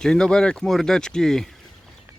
Dzień dobry, mordeczki.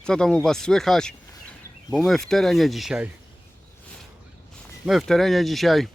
Co tam u Was słychać? Bo my w terenie dzisiaj. My w terenie dzisiaj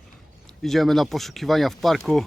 idziemy na poszukiwania w parku.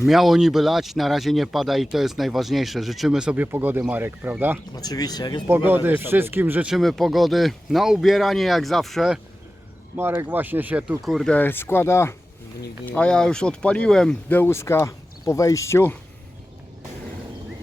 Miało niby lać, na razie nie pada i to jest najważniejsze. Życzymy sobie pogody, Marek, prawda? Oczywiście, jak jest Pogody, wszystkim życzymy pogody. Na ubieranie jak zawsze. Marek właśnie się tu kurde składa. A ja już odpaliłem Deuska po wejściu.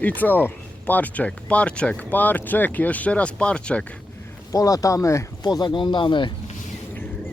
I co? Parczek, parczek, parczek, jeszcze raz parczek. Polatamy, pozaglądamy.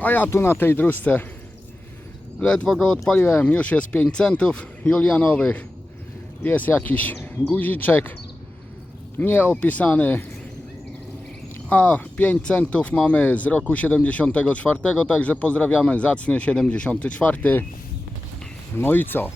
A ja tu na tej dróżce ledwo go odpaliłem. Już jest 5 centów julianowych. Jest jakiś guziczek nieopisany. A 5 centów mamy z roku 74, także pozdrawiamy zacny 74. No i co?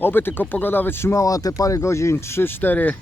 Oby tylko pogoda wytrzymała te parę godzin, 3-4.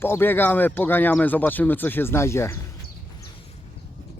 Pobiegamy, poganiamy, zobaczymy co się znajdzie.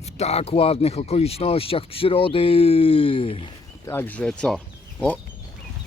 W tak ładnych okolicznościach przyrody. Także co? O,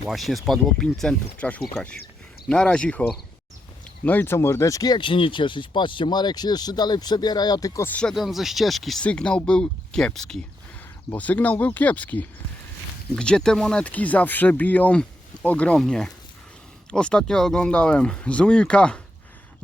właśnie spadło 5 centów, trzeba szukać. Na razicho. No i co mordeczki, jak się nie cieszyć? Patrzcie, Marek się jeszcze dalej przebiera, ja tylko zszedłem ze ścieżki. Sygnał był kiepski. Bo sygnał był kiepski. Gdzie te monetki zawsze biją ogromnie. Ostatnio oglądałem Zumilka.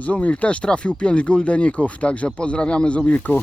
Zumil też trafił 5 guldeników, także pozdrawiamy Zumilku.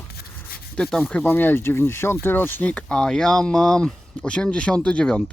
Ty tam chyba miałeś 90 rocznik, a ja mam 89.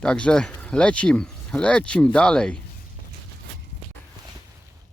Także lecim, lecim dalej.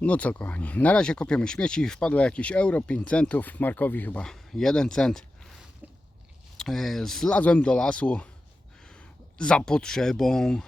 No co kochani, na razie kopiemy śmieci, wpadło jakieś euro, 5 centów, Markowi chyba 1 cent. E, Zlazłem do lasu za potrzebą.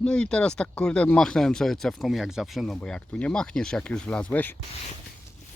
No i teraz tak kurde machnąłem sobie cewką jak zawsze, no bo jak tu nie machniesz jak już wlazłeś.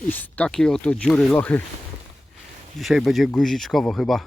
I z takiej oto dziury lochy dzisiaj będzie guziczkowo chyba,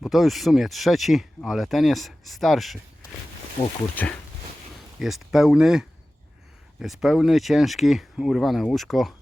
bo to już w sumie trzeci, ale ten jest starszy. O kurczę, jest pełny, jest pełny, ciężki, urwane łóżko.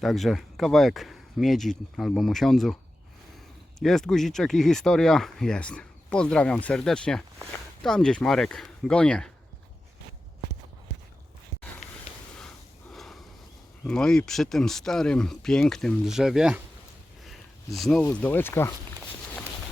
Także kawałek miedzi albo mosiądzu. Jest guziczek i historia? Jest. Pozdrawiam serdecznie. Tam gdzieś Marek gonie. No i przy tym starym, pięknym drzewie znowu z dołeczka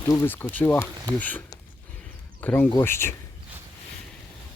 tu wyskoczyła już krągłość.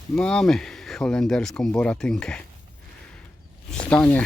Mamy holenderską boratynkę w stanie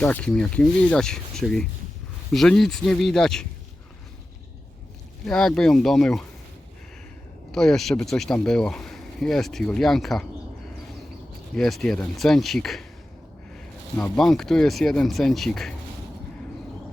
takim jakim widać, czyli że nic nie widać. Jakby ją domył, to jeszcze by coś tam było. Jest Julianka, jest jeden cencik. Na bank tu jest jeden cencik.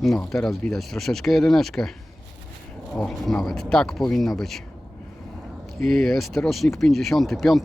No, teraz widać troszeczkę jedyneczkę. O, nawet tak powinno być. I jest rocznik 55.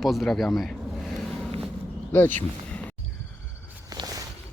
Pozdrawiamy. Lećmy.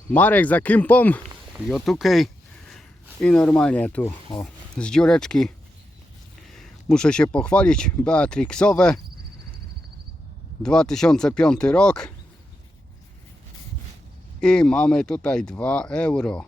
Marek za kympą. Jotukej. I normalnie tu o, z dziureczki muszę się pochwalić. Beatrixowe. 2005 rok. I mamy tutaj 2 euro.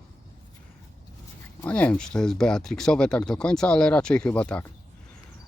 A nie wiem czy to jest Beatrixowe tak do końca ale raczej chyba tak.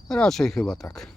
Raczej chyba tak.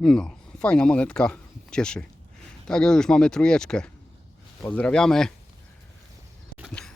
No fajna monetka. Cieszy. Tak już mamy trójeczkę. Pozdrawiamy.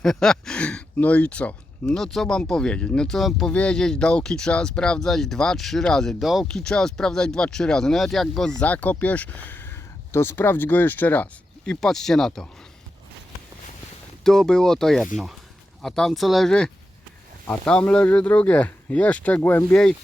No i co? No co mam powiedzieć? No co mam powiedzieć? Dołki trzeba sprawdzać 2-3 razy. Dołki trzeba sprawdzać 2-3 razy. Nawet jak go zakopiesz, to sprawdź go jeszcze raz. I patrzcie na to. Tu było to jedno. A tam co leży? A tam leży drugie. Jeszcze głębiej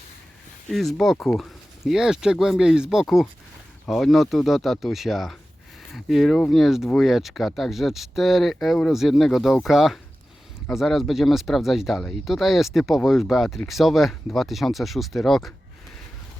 i z boku. Jeszcze głębiej i z boku. Chodź no tu do tatusia i również dwójeczka. Także 4 euro z jednego dołka. A zaraz będziemy sprawdzać dalej. I tutaj jest typowo już Beatrixowe, 2006 rok.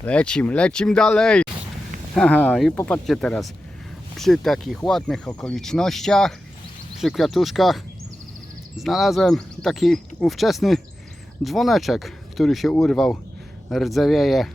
Lecim, lecim dalej. Haha, i popatrzcie teraz. Przy takich ładnych okolicznościach, przy kwiatuszkach, znalazłem taki ówczesny dzwoneczek, który się urwał, rdzewieje.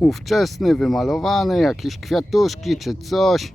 Ówczesny, wymalowany, jakieś kwiatuszki czy coś.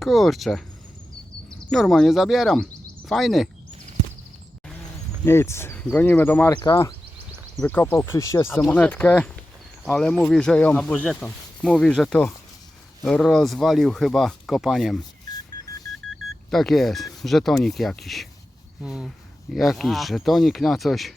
Kurczę, normalnie zabieram. Fajny. Nic, gonimy do Marka. Wykopał przy ścieżce monetkę, ale mówi, że ją, Albo żeton. mówi, że to rozwalił chyba kopaniem. Tak jest, żetonik jakiś. Hmm. Jakiś A. żetonik na coś.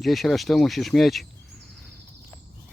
Gdzieś resztę musisz mieć.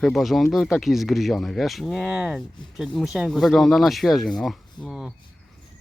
Chyba, że on był taki zgryziony, wiesz? Nie, musiałem go... Wygląda na świeży, no. No,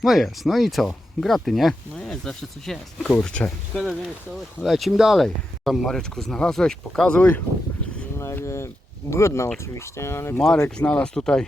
No jest, no i co? Graty, nie? no jest, zawsze coś jest. Kurczę. Szkoda, że nie cały. Lecim dalej. Tam Mareczku znalazłeś, pokazuj. No, brudna oczywiście, ale... Marek znalazł tutaj,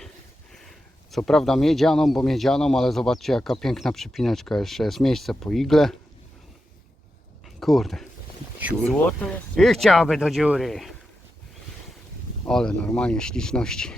co prawda miedzianą, bo miedzianą, ale zobaczcie jaka piękna przypineczka. Jeszcze jest miejsce po igle. Kurde. Złoto jest? I chciałaby do dziury. Ale normalnie śliczności.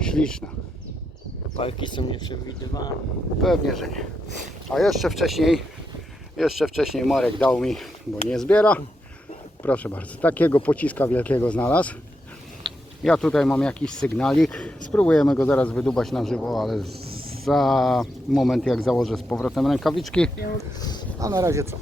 Śliczna. Parki są nieprzewidywalne. Pewnie, że nie. A jeszcze wcześniej, jeszcze wcześniej Marek dał mi, bo nie zbiera. Proszę bardzo, takiego pociska wielkiego znalazł. Ja tutaj mam jakiś sygnalik. Spróbujemy go zaraz wydubać na żywo, ale za moment jak założę z powrotem rękawiczki. A na razie co?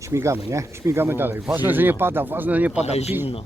Śmigamy, nie? Śmigamy No, dalej. Ważne, że zimno. nie pada, ważne, że nie pada. Ale zimno.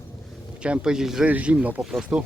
Chciałem powiedzieć, że jest zimno po prostu.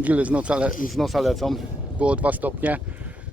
Gily z, noca z nosa lecą. Było 2 stopnie.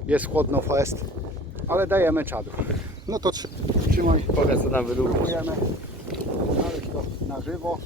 Jest chłodno fest. Ale dajemy czadu. No to trzy- trzymaj. Pokaż co tam wydupisz. Spróbujemy znaleźć to na żywo.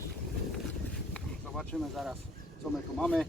Zobaczymy zaraz co my tu mamy.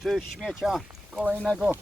Czy śmiecia kolejnego?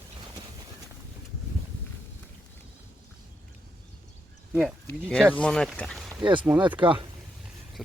Nie, widzicie? Jest monetka. Jest monetka,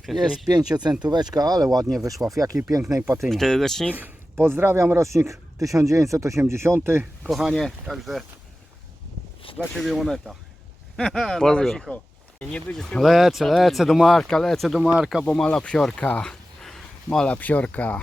jest pięciocentóweczka, ale ładnie wyszła. W jakiej pięknej patynie. Który rocznik? Pozdrawiam, rocznik 1980, kochanie, także dla Ciebie moneta. Na Pozdro. razicho. Nie będzie Lecę, lecę do Marka, lecę do Marka, bo mala psiorka. Mala psiorka.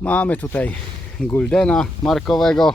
Mamy tutaj Guldena markowego.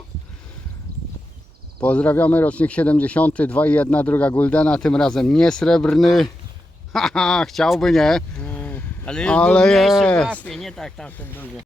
Pozdrawiamy rocznik 70, 2 i 1, druga Guldena, tym razem nie srebrny. Haha, chciałby nie. Mm, ale, Ale ale jest. jest. Łapie, nie tak tamten drugi.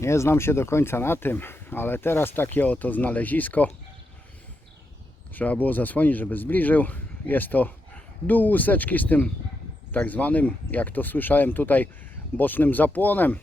Nie znam się do końca na tym, ale teraz takie oto znalezisko. Trzeba było zasłonić, żeby zbliżył. Jest to dół łuseczki z tym tak zwanym, jak to słyszałem tutaj, bocznym zapłonem.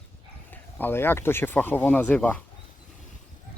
Ale jak to się fachowo nazywa?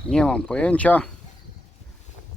Nie mam pojęcia.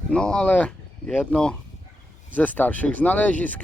No ale jedno ze starszych znalezisk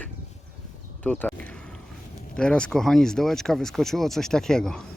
tutaj. Teraz kochani z dołeczka wyskoczyło coś takiego.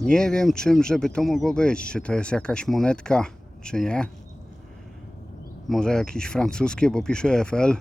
Nie wiem czym żeby to mogło być. Czy to jest jakaś monetka, czy nie. Może jakieś francuskie, bo pisze FL.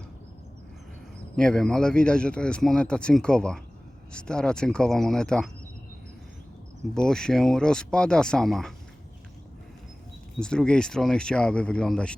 Nie wiem, ale widać, że to jest moneta cynkowa. Stara cynkowa moneta, bo się rozpada sama. Z drugiej strony chciałaby wyglądać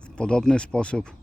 w podobny sposób.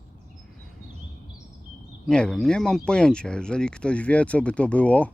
Nie wiem, nie mam pojęcia. Jeżeli ktoś wie, co by to było,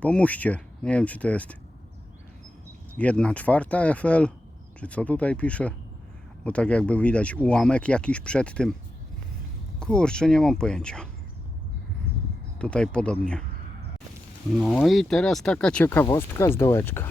pomóżcie. Nie wiem, czy to jest 1 czwarta FL, czy co tutaj pisze, bo tak jakby widać ułamek jakiś przed tym. Kurczę, nie mam pojęcia. Tutaj podobnie. No i teraz taka ciekawostka z dołeczka.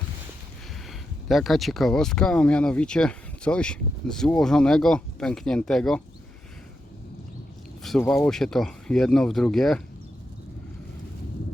Taka ciekawostka, a mianowicie coś złożonego, pękniętego. Wsuwało się to jedno w drugie.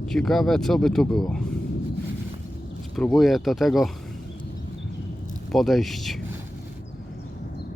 Ciekawe, co by tu było. Spróbuję do tego podejść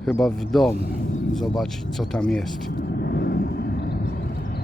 chyba w domu. Zobaczyć co tam jest.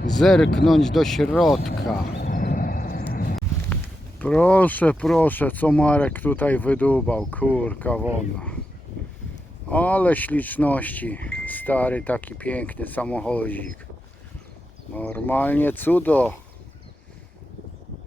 Zerknąć do środka. Proszę, proszę, co Marek tutaj wydubał. Kurka wodna. Ale śliczności. Stary taki piękny samochodzik. Normalnie cudo.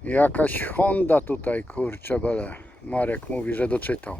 Jakaś Honda tutaj, kurczę bele. Marek mówi, że doczytał.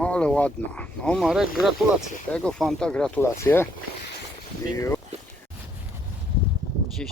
Ale ładna. No Marek, gratulacje. Tego fanta, gratulacje.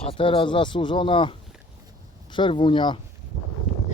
A teraz zasłużona przerwunia.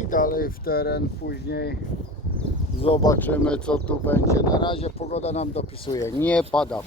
I dalej w teren później. Zobaczymy co tu będzie. Na razie pogoda nam dopisuje. Nie pada.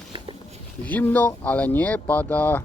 Zimno, ale nie pada.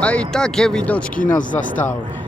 A i takie widoczki nas zastały.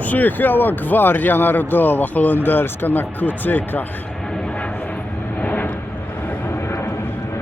Przyjechała Gwardia Narodowa Holenderska na kucykach.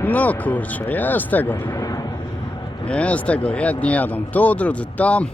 No kurczę, jest tego. Jest tego. Jedni jadą tu, drudzy tam.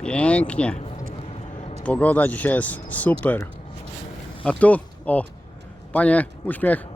Pięknie. Pogoda dzisiaj jest super. A tu, o, panie, uśmiech.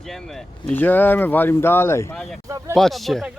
Idziemy. Idziemy, walim dalej. Patrzcie. tak?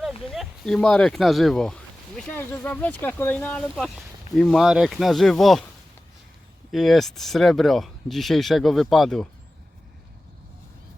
I Marek na żywo. Myślałem, że zawleczka kolejna, ale patrz. I Marek na żywo. I jest srebro dzisiejszego wypadu.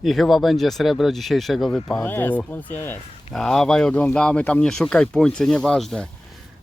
I chyba będzie srebro dzisiejszego No wypadu. jest, puncja jest. Dawaj, oglądamy, tam nie szukaj puńcy, nieważne.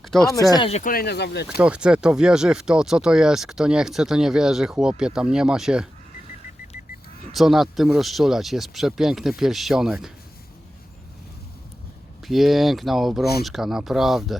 Kto A chce, myślałem, że zawleczka. kto chce, to wierzy w to, co to jest. Kto nie chce, to nie wierzy, chłopie. Tam nie ma się co nad tym rozczulać. Jest przepiękny pierścionek. Piękna obrączka, naprawdę.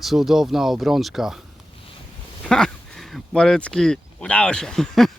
Cudowna obrączka. Ha! Marecki, Udało się.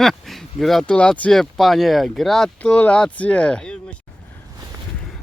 gratulacje panie, gratulacje.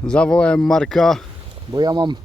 Zawołałem Marka, bo ja mam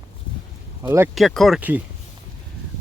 lekkie korki.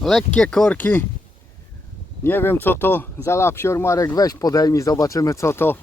Lekkie korki. Nie wiem co to za lapsior Marek, weź podejmij, zobaczymy co to.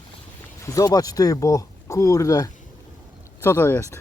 Zobacz ty, bo kurde. Co to jest?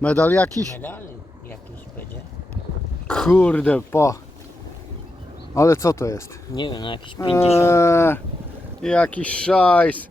Medal jakiś? medal jakiś będzie. Kurde, po. Ale co to jest? Nie wiem, no jakieś 50. Eee, jakiś szajs.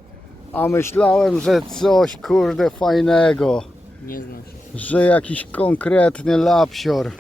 A myślałem, że coś kurde fajnego. Nie znam się. że jakiś konkretny lapsior.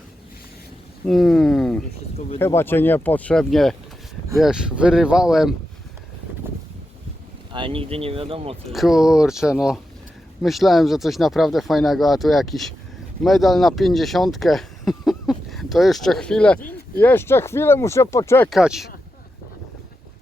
Hmm, chyba cię niepotrzebnie, wiesz, wyrywałem. Ale nigdy nie wiadomo co. Kurczę, no. Myślałem, że coś naprawdę fajnego, a tu jakiś medal na pięćdziesiątkę. To jeszcze chwilę, jeszcze chwilę muszę poczekać.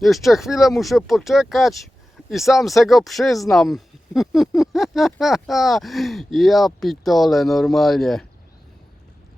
Jeszcze chwilę muszę poczekać i sam se go przyznam. Ja pitole normalnie.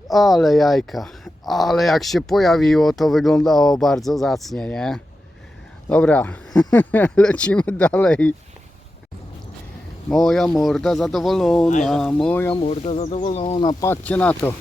Ale jajka. Ale jak się pojawiło, to wyglądało bardzo zacnie, nie? Dobra, lecimy dalej. Moja morda zadowolona, moja morda zadowolona. Patrzcie na to.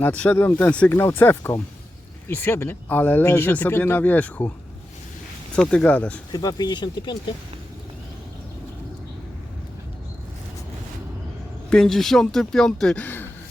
Nadszedłem ten sygnał cewką, I srebrny? ale leży 55? sobie na wierzchu. Co ty gadasz? Chyba 55. 55.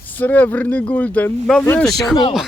Srebrny gulden na się wierzchu.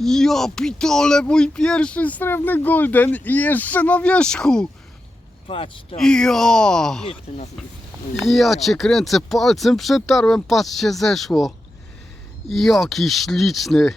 Ja pitole, mój pierwszy srebrny gulden i jeszcze na wierzchu. Patrz to. Ja. Jeszcze nas... Ja cię kręcę, palcem przetarłem, patrzcie, zeszło. Jaki śliczny.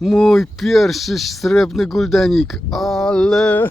Mój pierwszy srebrny guldenik, ale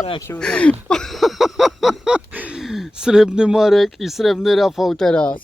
to jak się udało. srebrny Marek i srebrny Rafał teraz.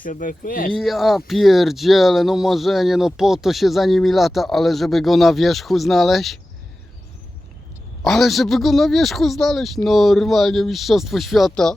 Ja pierdzielę, no marzenie, no po to się za nimi lata, ale żeby go na wierzchu znaleźć? Ale żeby go na wierzchu znaleźć, normalnie mistrzostwo świata.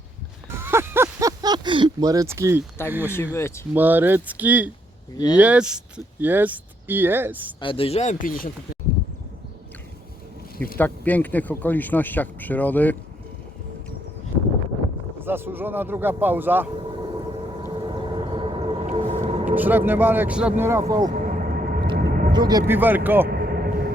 Marecki, Tak musi być. Marecki, jest, jest i jest. Ale dojrzałem 55. I w tak pięknych okolicznościach przyrody zasłużona druga pauza. Srebrny Marek, srebrny Rafał, drugie piwerko.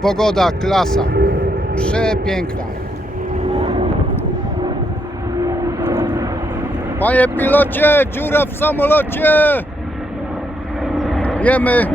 Pogoda, klasa. Przepiękna. Panie pilocie, dziura w samolocie! Jemy.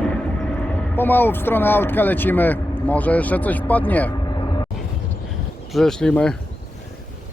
Pomału w stronę autka lecimy. Może jeszcze coś wpadnie. Przyszliśmy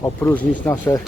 opróżnić nasze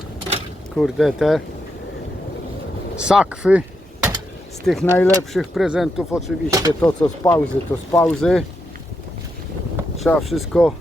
kurde te sakwy z tych najlepszych prezentów. Oczywiście to co z pauzy, to z pauzy. Trzeba wszystko,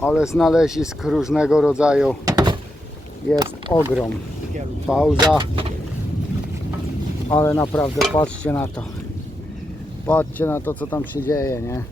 ale znalezisk różnego rodzaju jest ogrom. Pauza. Ale naprawdę patrzcie na to. Patrzcie na to, co tam się dzieje, nie?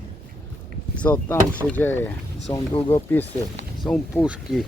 Co tam się dzieje? Są długopisy, są puszki.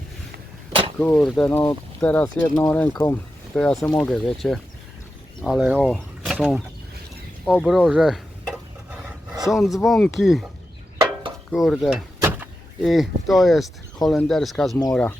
Kurde, no teraz jedną ręką to ja se mogę, wiecie? Ale o, są obroże, są dzwonki. Kurde. I to jest holenderska zmora.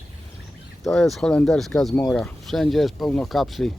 To jest holenderska zmora. Wszędzie jest pełno kapsli.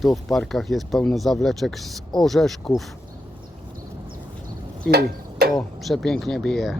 Tu w parkach jest pełno zawleczek z orzeszków i to przepięknie bije.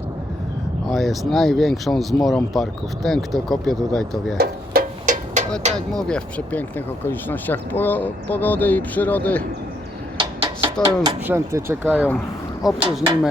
A jest największą zmorą parków. Ten kto kopie tutaj to wie. Ale tak jak mówię, w przepięknych okolicznościach po, pogody i przyrody stoją sprzęty, czekają opróżnimy.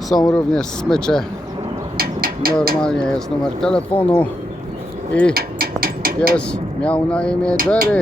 Są również smycze. Normalnie jest numer telefonu i pies miał na imię Jerry.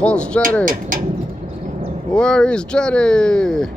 Host Jerry. Where is Jerry?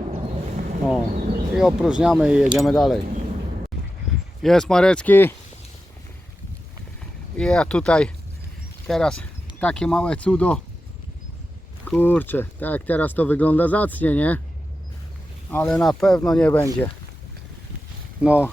O, i opróżniamy i jedziemy dalej. Jest Marecki. I ja tutaj teraz takie małe cudo. Kurczę, tak teraz to wygląda zacnie, nie? Ale na pewno nie będzie. No,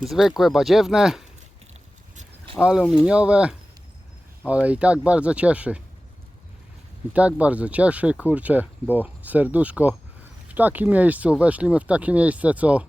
zwykłe badziewne, aluminiowe, ale i tak bardzo cieszy. I tak bardzo cieszy, kurczę, bo serduszko w takim miejscu, weszliśmy w takie miejsce, co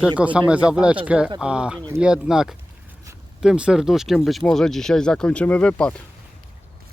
tylko same zawleczkę, a jednak tym serduszkiem być może dzisiaj zakończymy wypad.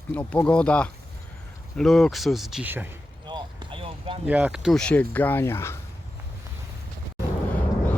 No pogoda, luksus dzisiaj. No. Jak tu się gania.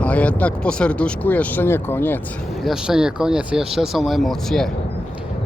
A jednak po serduszku jeszcze nie koniec. Jeszcze nie koniec, jeszcze są emocje.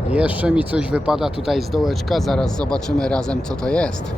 Jeszcze mi coś wypada tutaj z dołeczka, zaraz zobaczymy razem co to jest.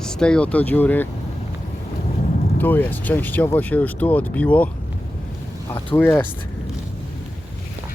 Z tej oto dziury. Tu jest, częściowo się już tu odbiło. A tu jest.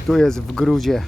Tu jest w grudzie.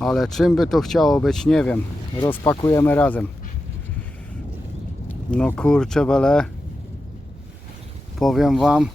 Ale czym by to chciało być, nie wiem. Rozpakujemy razem. No kurczę bele. Powiem wam.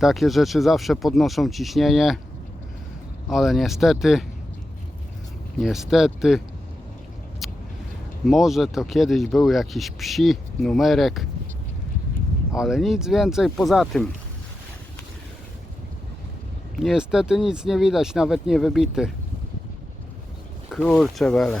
Takie rzeczy zawsze podnoszą ciśnienie. Ale niestety. Niestety. Może to kiedyś był jakiś psi numerek. Ale nic więcej poza tym. Niestety nic nie widać, nawet nie wybity. Kurczę bele.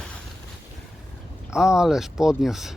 Ależ podniósł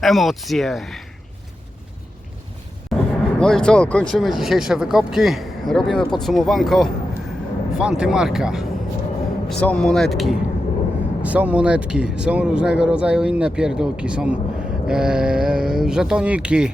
emocje. No i co, kończymy dzisiejsze wykopki. Robimy podsumowanko. Fanty marka. Są monetki. Są monetki. Są różnego rodzaju inne pierdółki. Są e, żetoniki.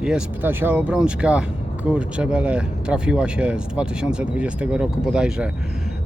Jest ptasia obrączka. Kurczę bele. Trafiła się z 2020 roku bodajże.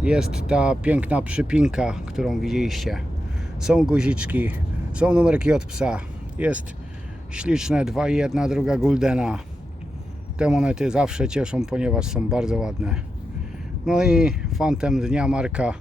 Jest ta piękna przypinka, którą widzieliście są guziczki, są numerki od psa, jest śliczne 2 i 1, druga guldena. Te monety zawsze cieszą, ponieważ są bardzo ładne. No i fantem dnia marka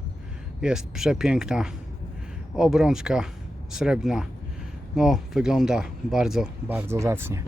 jest przepiękna obrączka srebrna. No, wygląda bardzo, bardzo zacnie.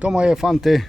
To moje fanty.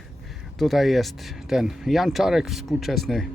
Tutaj jest ten janczarek współczesny.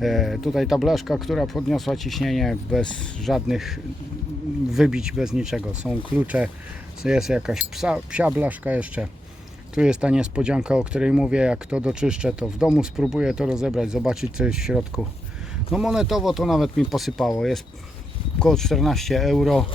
E, tutaj ta blaszka, która podniosła ciśnienie bez żadnych wybić bez niczego. Są klucze, jest jakaś psa, psia blaszka jeszcze. Tu jest ta niespodzianka, o której mówię. Jak to doczyszczę, to w domu spróbuję to rozebrać, zobaczyć co jest w środku. No monetowo to nawet mi posypało. Jest około 14 euro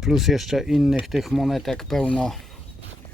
plus jeszcze innych tych monetek pełno.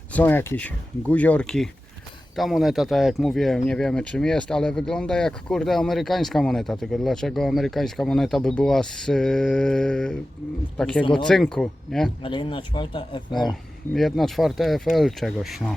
Są jakieś guziorki. Ta moneta, tak jak mówiłem, nie wiemy czym jest, ale wygląda jak kurde amerykańska moneta. Tylko dlaczego amerykańska moneta by była z yy, takiego cynku, nie? Ale jedna czwarta FL. No, jedna czwarta FL czegoś, no.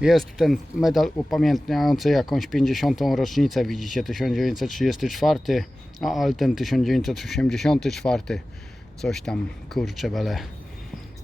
Jest ten medal upamiętniający jakąś 50. rocznicę, widzicie, 1934, a Altem 1984. Coś tam, kurczę bele.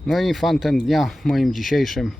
No i fantem dnia moim dzisiejszym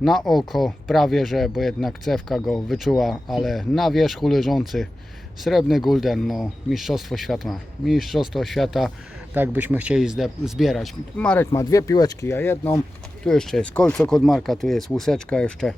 na oko prawie, że, bo jednak cewka go wyczuła, ale na wierzchu leżący srebrny gulden, no mistrzostwo świata. Mistrzostwo świata, tak byśmy chcieli zbierać. Marek ma dwie piłeczki, ja jedną. Tu jeszcze jest kolcok od Marka, tu jest łuseczka jeszcze.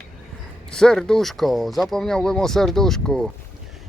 Serduszko, zapomniałbym o serduszku.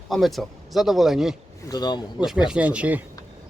A my co? Zadowoleni, Do domu. do uśmiechnięci,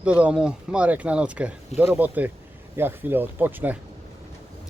do domu. Marek na nockę do roboty. Ja chwilę odpocznę.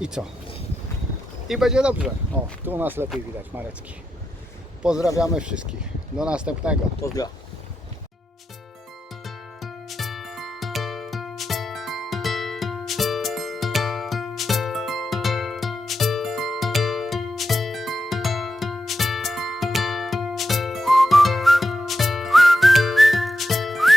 I co? I będzie dobrze. O, tu nas lepiej widać, Marecki. Pozdrawiamy wszystkich. Do następnego. Pozdro.